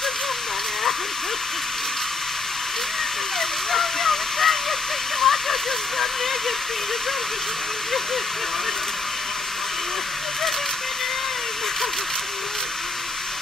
kızım benim. Sen gittin kime çocuğum sen niye gittin güzel kızım. Güzelim benim.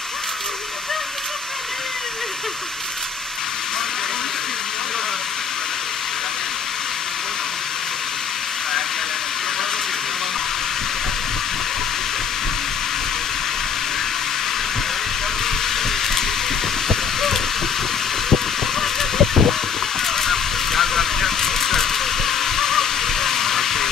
Güzel kızım benim.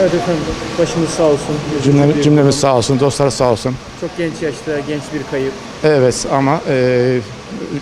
Evet efendim, başınız sağ olsun. Cümlemiz, cümlemiz sağ olsun, dostlar sağ olsun. Çok genç yaşta genç bir kayıp. Evet ama e,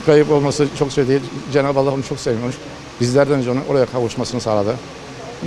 kayıp olması çok şey değil. Cenab-ı Allah onu çok sevmiş. Bizlerden önce onu oraya kavuşmasını sağladı.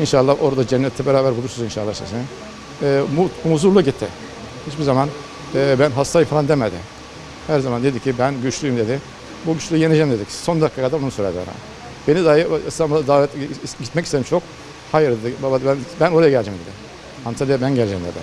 İnşallah orada cennette beraber buluşuruz inşallah sesini. E, mu- huzurlu gitti. Hiçbir zaman e, ben hastayım falan demedi. Her zaman dedi ki ben güçlüyüm dedi. Bu güçlüğü yeneceğim dedik. Son dakika kadar bunu söyledi bana. Beni dahi İstanbul'a davet gitmek istedim çok. Hayır dedi. Baba ben, ben oraya geleceğim dedi. Antalya'ya ben geleceğim dedi.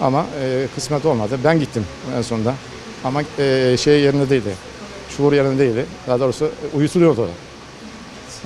Ama e, kısmet olmadı. Ben gittim en sonunda. Ama e, şey yerinde değildi. Şuur yerinde değildi. Daha doğrusu e, uyutuluyordu o.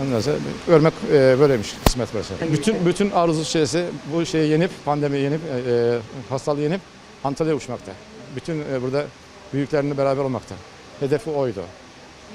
Ondan sonra ölmek e, böyleymiş kısmet böylesi. Bütün bütün arzu şeysi bu şeyi yenip pandemiyi yenip e, e, hastalığı yenip Antalya'ya uçmakta. Bütün e, burada büyüklerini beraber olmakta. Hedefi oydu.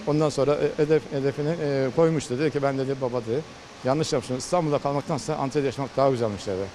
Ondan sonra e, hedef, hedefini e, koymuştu. Dedi ki ben dedi baba dedi yanlış yapmışsın. İstanbul'da kalmaktansa Antalya'da yaşamak daha güzelmiş dedi.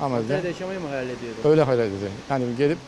Ama dedi, Nerede yaşamayı mı hayal ediyordu? Öyle hayal ediyordu. Yani gelip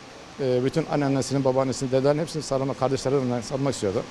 e, bütün anneannesini, babaannesini, dedelerini hepsini sarılmak, kardeşlerinden sarılmak istiyordu.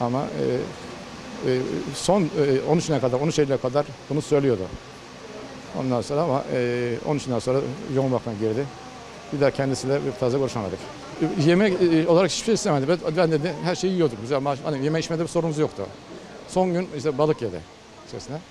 Ama e, e, son e, 13'üne kadar, 13 Eylül'e kadar bunu söylüyordu. Ondan sonra ama e, 13'ünden sonra yoğun bakıma girdi. Bir daha kendisiyle bir fazla görüşemedik. E, Yemek e, olarak hiçbir şey istemedi. Ben, ben dedi her şeyi yiyorduk. Güzel, maaş- hani yeme içmede bir sorunumuz yoktu. Son gün işte balık yedi içerisine.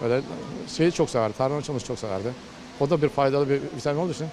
Böyle şeyi çok severdi, tarhana çorbası çok severdi. O da bir faydalı bir vitamin olduğu için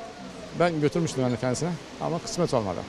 ben götürmüştüm yani kendisine ama kısmet olmadı.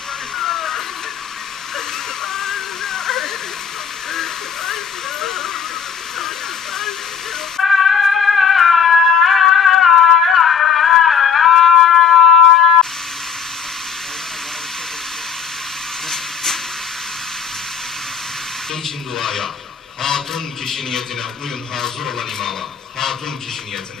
İçin duaya. Hatun kişi niyetine uyun hazır olan imama. Hatun kişi niyetine.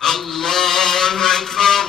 Allahu Ekber.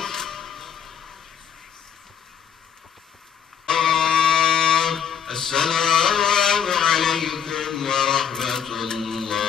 Esselamu Aleyküm ve Rahmetullah.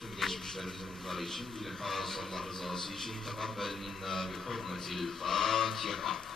Tüm geçmişlerimizin ruhları için, bilhassa Allah rızası için tekabbel minna bi hurmetil Fatiha.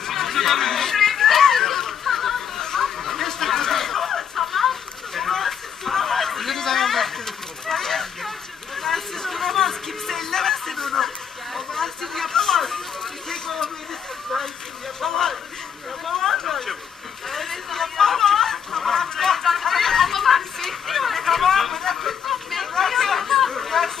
Tamam bırakın. Bırakın.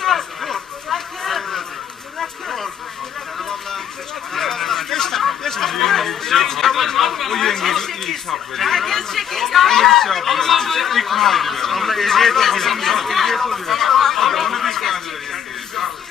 Bırakın. Bırakın. O yengenin ilk şapkayı. Herkes çekil. İkna ediyor. Abla eziyet ediyor. Eziyet oluyor. Onu biz kandırıyor yengeyi.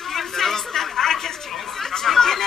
Kimse istemez. Herkes çekil. Çekilin.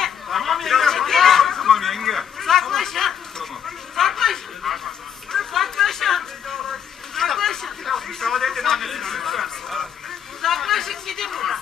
Uzaklaşın gidin buradan.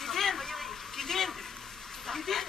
Gidin. Gidin. Gidin.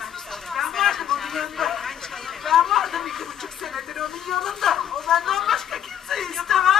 Ben vardım onun yanında. Ben vardım iki buçuk senedir onun yanında. O benden başka kimse istemez.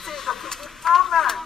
kimseye dokunmam ben.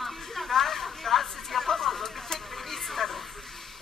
Ben, ben siz yapamam. O bir tek beni ister o.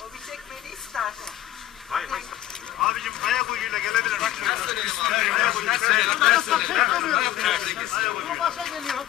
O bir tek beni ister. Hayır, hayır. Abicim ayak ucuyla gelebilir. Bak şöyle. Nasıl söyleyeyim abi? Ayak ucuyla. Nasıl söyleyeyim? Nasıl söyleyeyim? Ayak ucuyla. Başa geliyor.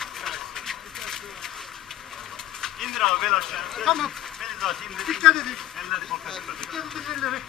İndir abi bel aşağı. Tamam. Beni zaten indir. Dikkat edin. Elleri korkasın. Dikkat edin elleri.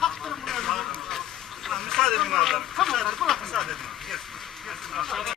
Kaptırın buraya. Müsaade edin abi. Tamam. Müsaade edin. Yes. Yes.